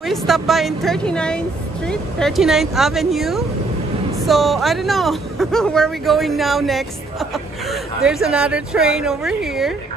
We stopped by in 39th Street, 39th Avenue. So I don't know where we're going now next. there's another train over here.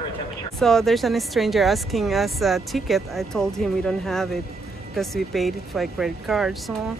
So there's a stranger asking us a ticket. I told him we don't have it because we paid it by credit card. So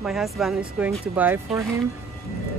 my husband is going to buy for him.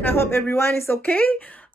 I hope everyone is okay.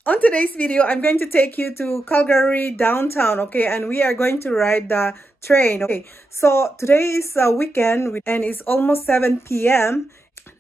On today's video, I'm going to take you to Calgary downtown, okay? And we are going to ride the train, okay? So today is a weekend and it's almost 7 p.m.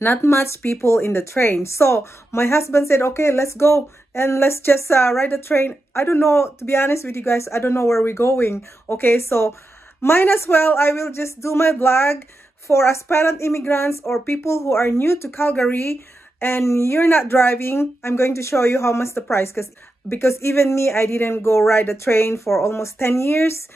Not much people in the train. So my husband said, okay, let's go and let's just uh, ride the train. I don't know, to be honest with you guys, I don't know where we're going, okay? So might as well, I will just do my vlog for aspirant immigrants or people who are new to Calgary and you're not driving, I'm going to show you how much the price because because even me, I didn't go ride a train for almost 10 years.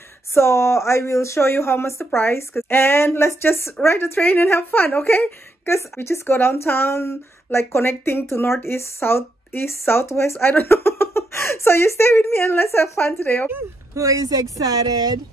So I will show you how much the price. And let's just ride the train and have fun, okay? Because we just go downtown, like connecting to northeast, southeast, southwest. I don't know. so you stay with me and let's have fun today. Okay? Who is excited?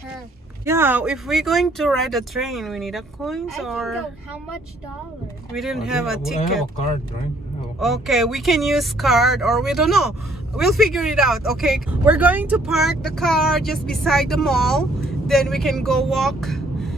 Her. Yeah, if we're going to ride a train, we need a coins I or how much dollars? We didn't have a ticket. Have a card, right? Okay, we can use card or we don't know. We'll figure it out. Okay, we're going to park the car just beside the mall. Then we can go walk,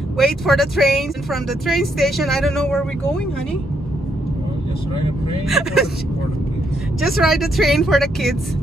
wait for the train. And from the train station, I don't know where we're going, honey. Well, just ride a train for, for the kids. Just ride the train for the kids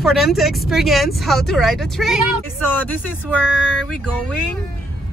for them to experience how to ride a train. Yeah. So this is where we're going.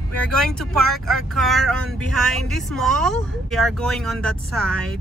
We are going to park our car on behind this mall. We are going on that side.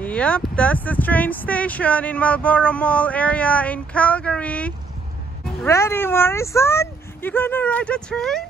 Yep, that's the train station in Marlborough Mall area in Calgary. Ready, Morrison? You gonna ride a train?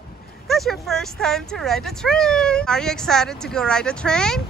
That's your first time to ride a train. Are you excited to go ride a train?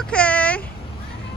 Okay.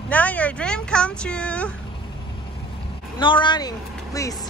Now your dream come true. No running please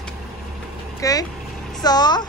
okay so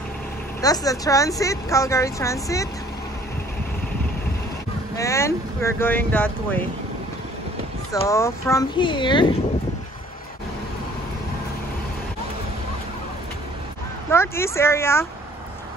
that's the transit Calgary transit and we're going that way so from here northeast area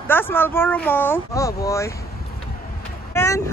that's Marlborough Mall oh boy and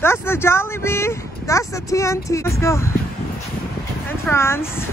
that's the Jollibee that's the TNT let's go entrance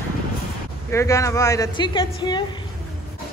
you're gonna buy the tickets here.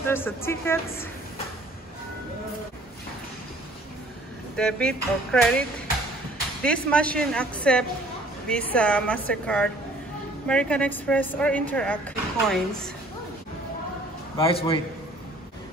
There's the tickets. Debit or credit. This machine accept Visa, MasterCard, American Express, or Interac coins. Guys, wait.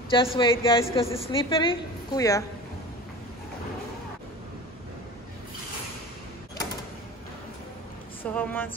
Just wait, guys, because it's slippery. Kuya. So how much?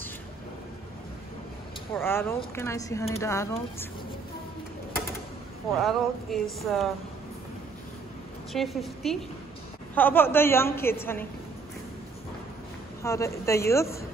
for adult can i see honey the adults for adult is uh 350 how about the young kids honey how the, the youth?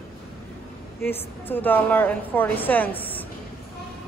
Is two dollar and 40 cents.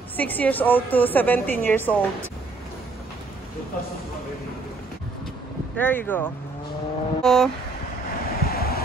Six years old to 17 years old. There you go. So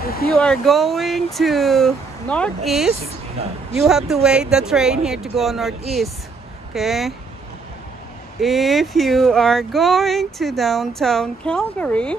if you are going to northeast you have to wait the train here to go northeast okay? If you are going to downtown Calgary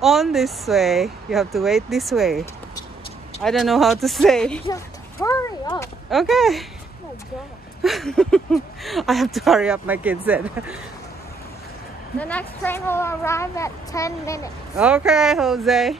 on this way you have to wait this way I don't know how to say Just hurry up okay oh I have to hurry up my kid said the next train will arrive at 10 minutes okay Jose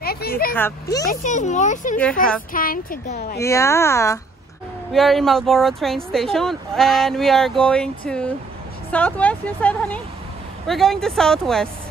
this is, his, happy? this is Morrison's You're first time to go. I yeah. Think. We are in Marlborough train station and we are going to Southwest, you said, honey? We're going to Southwest.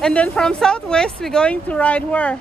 And then from Southwest, we're going to ride where?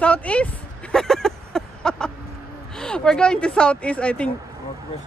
Southeast? we're going to Southeast, I think. Northwest,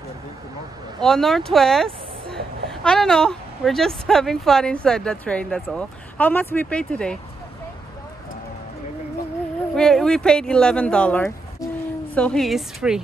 Northwest. Or Northwest. I don't know. We're just having fun inside the train, that's all. How much we pay today? we, we paid $11 so he is free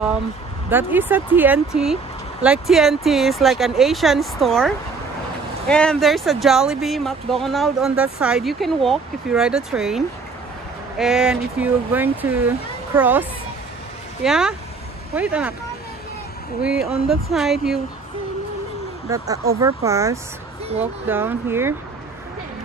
um that is a TNT like TNT is like an Asian store and there's a Jollibee McDonald on that side you can walk if you ride a train and if you're going to cross yeah wait a minute we on that side you that uh, overpass walk down here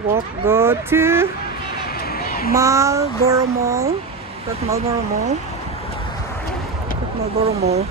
walk go to Marlborough Mall. That Marlborough Mall. That Marlborough Mall.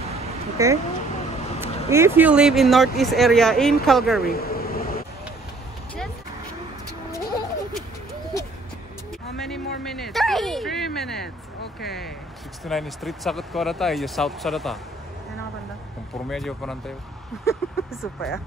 Okay. If you live in Northeast area in Calgary. How many more minutes? Three. Three minutes. Okay. 69 street sakit ko rata, ya south sa rata. Ano ka banda? Kung pormedyo pa nang tayo. Super.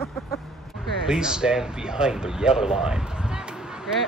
okay. Please stand behind the yellow line. Okay.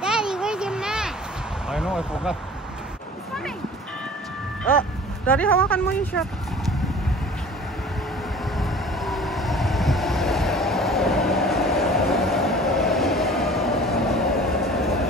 Daddy, where's your mask? I know, I forgot. Oh, Daddy, hawakan mo yung shot.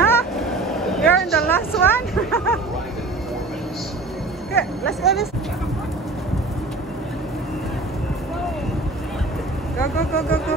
Ha? You're in the last one? okay, let's go. Let's... Go, go, go, go, go.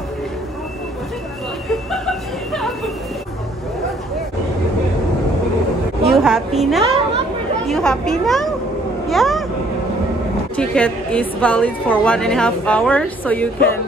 You happy now? You now? Yeah? Ticket is valid for one and a half hours, so you can,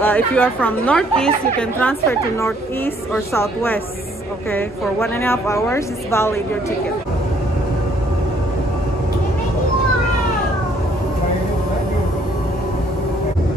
uh, if you are from Northeast, you can transfer to Northeast or Southwest. Okay, for one and a half hours it's valid your ticket.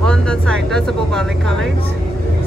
On that side, that's Bow Valley College.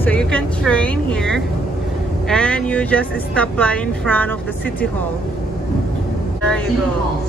So you can train here and you just stop by in front of the City Hall. There you go.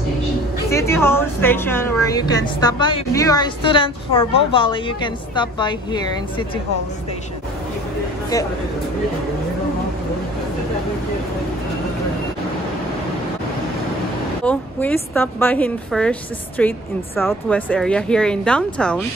City Hall Station where you can stop by. If you are a student for Bow Valley, you can stop by here in City Hall Station. Okay. So we stopped by in First Street in Southwest area here in downtown.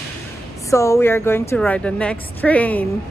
So we are going to ride the next train.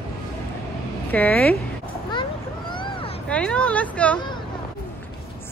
Okay. Mommy, come on. I know, let's go.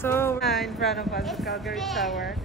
So uh, in front of us, the Calgary Tower.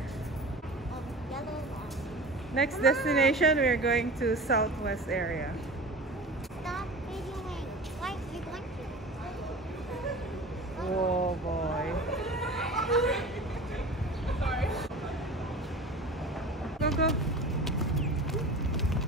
Um, yellow line. Next destination, we are going to Southwest area. Stop videoing. Like, you're going to. Oh boy. Go, go.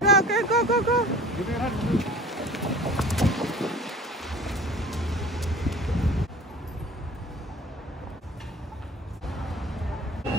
Go, go, go, go, go.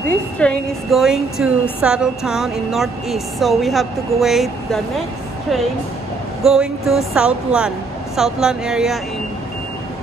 This train is going to Saddletowne in Northeast, so we have to wait the next train going to Southland, Southland area in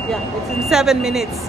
yeah, it's in seven minutes.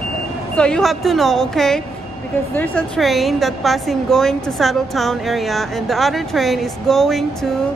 So you have to know, okay? Because there's a train that passing going to Saddletowne area, and the other train is going to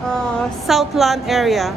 uh, Southland area.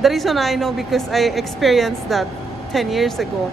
The reason I know because I experienced that 10 years ago.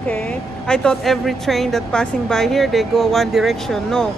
Okay, I thought every train that passing by here they go one direction. No.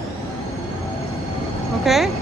Okay.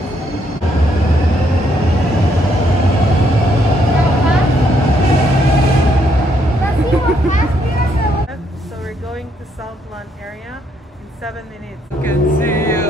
So we're going to Southland area in seven minutes. You can see you.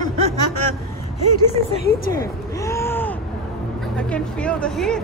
hey, this is a heater. I can feel the heat.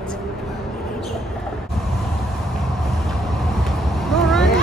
Go running.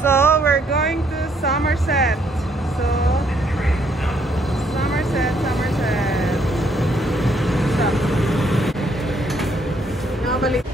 So we're going to Somerset. So Somerset, Somerset. Stop. Nabalik.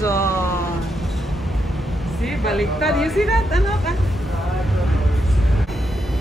Horizon. See, baliktad. You see that?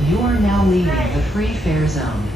You are now leaving the free fare zone.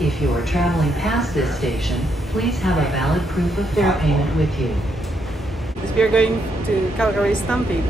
If you are traveling past this station, please have a valid proof of fare payment with you. If you're going to Calgary Stampede,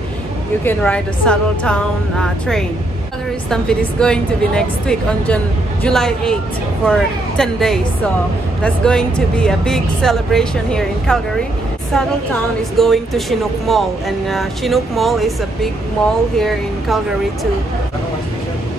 you can ride the Saddletowne uh, train. Calgary Stampede is going to be next week on June, July 8th for 10 days. So that's going to be a big celebration here in Calgary. Saddletowne is going to Chinook Mall and uh, Chinook Mall is a big mall here in Calgary too.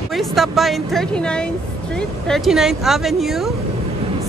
We stopped by in 39th Street, 39th Avenue.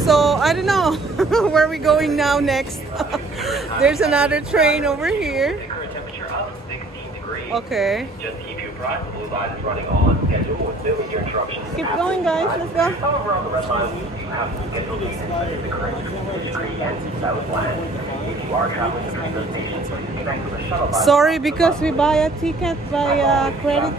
So I don't know where we're going now next. There's another train over here. Current temperature of 16 degrees. Okay. Just keep you apprised, blue light is running on schedule with no major interruptions. Keep going guys, let's go. However, on the red line, you have to the current degree and southland. If you you are traveling between the stations, connect with a shuttle bus. Sorry, because we buy a ticket by uh, credit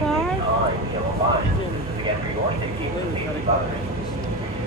card. on Yellow Line. The entry or safety is safety buses.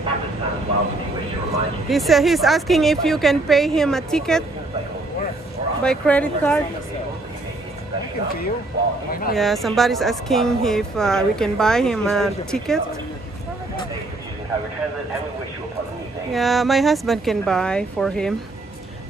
At this time as well, we wish to remind you He said he's asking if you can pay him a ticket by credit card. Yeah, somebody's asking if uh, we can buy him a ticket. choosing Calgary Transit, and we wish you a pleasant evening. Yeah, my husband can buy for him.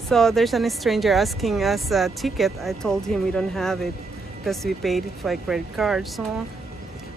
So there's a stranger asking us a ticket. I told him we don't have it because we paid it by credit card. So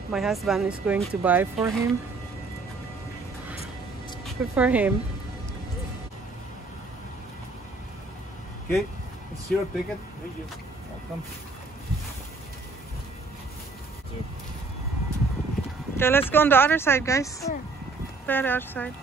my husband is going to buy for him. Good for him. Okay, it's your ticket. Thank you. Welcome. Okay, let's go on the other side, guys. The other side.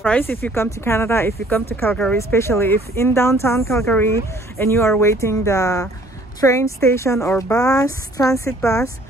Price if you come to Canada, if you come to Calgary, especially if in downtown Calgary and you are waiting the train station or bus, transit bus,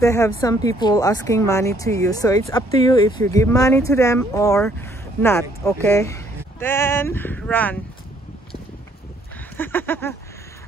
they have some people asking money to you. So it's up to you if you give money to them or not, okay? Then run.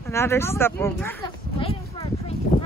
Another stop You're over. just waiting for a train to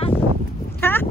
pass.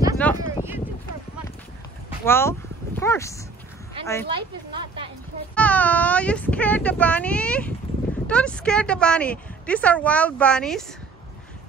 Just No. for YouTube for money. Well, of course. And I- life is not that interesting. Oh, you scared the bunny? Don't scare the bunny. These are wild bunnies.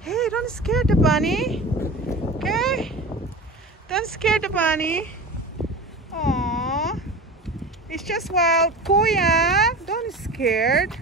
Hey, don't scare the bunny. Okay? Don't scare the bunny. Aww. It's just wild. Kuya, don't scared.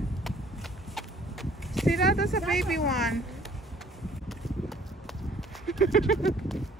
See that? That's a baby one.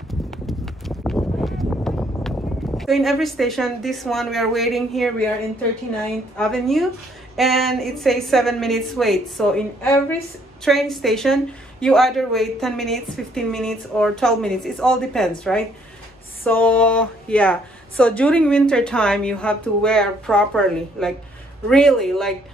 So in every station, this one we are waiting here. We are in 39th Avenue, and it says seven minutes wait. So in every train station, you either wait 10 minutes, 15 minutes, or 12 minutes. It all depends, right? So yeah. So during winter time, you have to wear properly, like really, like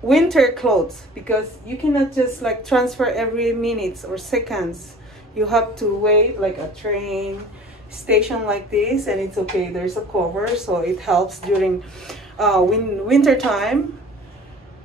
winter clothes, because you cannot just like transfer every minutes or seconds. You have to wait like a train station like this and it's okay there's a cover so it helps during uh, win- winter time.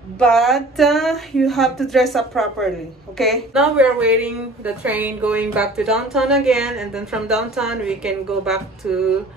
But uh, you have to dress up properly okay? Now we are waiting the train going back to downtown again and then from downtown we can go back to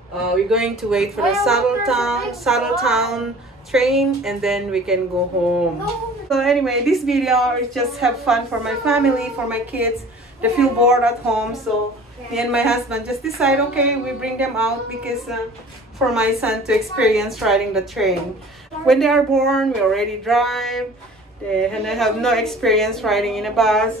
uh, we're going to wait for the saddle town saddle town train and then we can go home. So anyway, this video is just have fun for my family, for my kids. They feel bored at home, so me and my husband just decide, okay, we bring them out because uh, for my son to experience riding the train. When they are born, we already drive, they, and they have no experience riding in a bus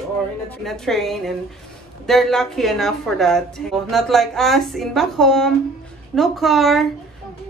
or in a, in a train, and they're lucky enough for that. Not like us in back home, no car,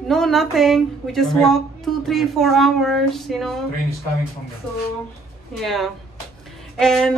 no nothing. We just walk two, three, four hours, you know. Train is coming from there. So yeah. And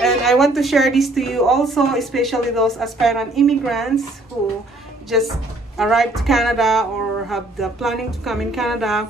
and I want to share this to you also, especially those aspirant immigrants who just arrived to Canada or have the planning to come in Canada.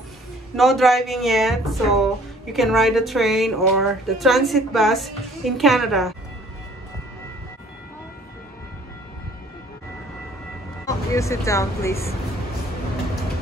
No driving yet, so you can ride the train or the transit bus in Canada. You sit down, please.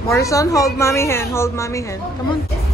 Morrison, hold mommy hand. Hold mommy hand. Come on.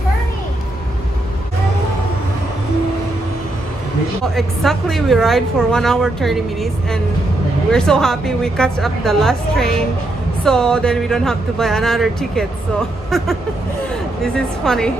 Exactly, we ride for one hour 30 minutes, and we're so happy we catch up the last train, so then we don't have to buy another ticket. So this is funny.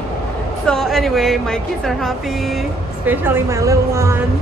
So anyway, my kids are happy, especially my little one.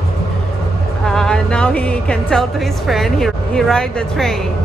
Uh, now he can tell to his friend he he ride the train.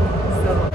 So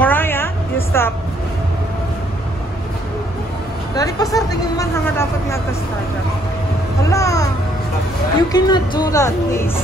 Moraya, you stop. Dari pasar tingin man hanga dapat nga kastada. Hala, you cannot do that, please.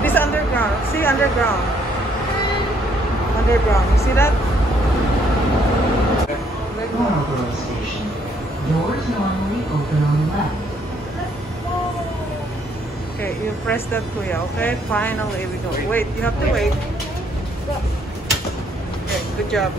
This underground, see underground. Underground, you see that? Station. Doors normally open on the left. Okay, you press that kuya, okay? Finally, we go. Wait, you have to wait. Okay, good job.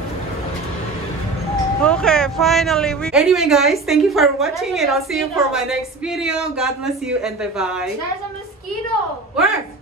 Okay, finally we... Anyway guys, thank you for watching and I'll see you for my next video. God bless you and bye-bye. There's a mosquito. mosquito. Where?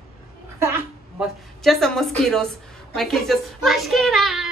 Just the mosquitoes. My kids just mosquito.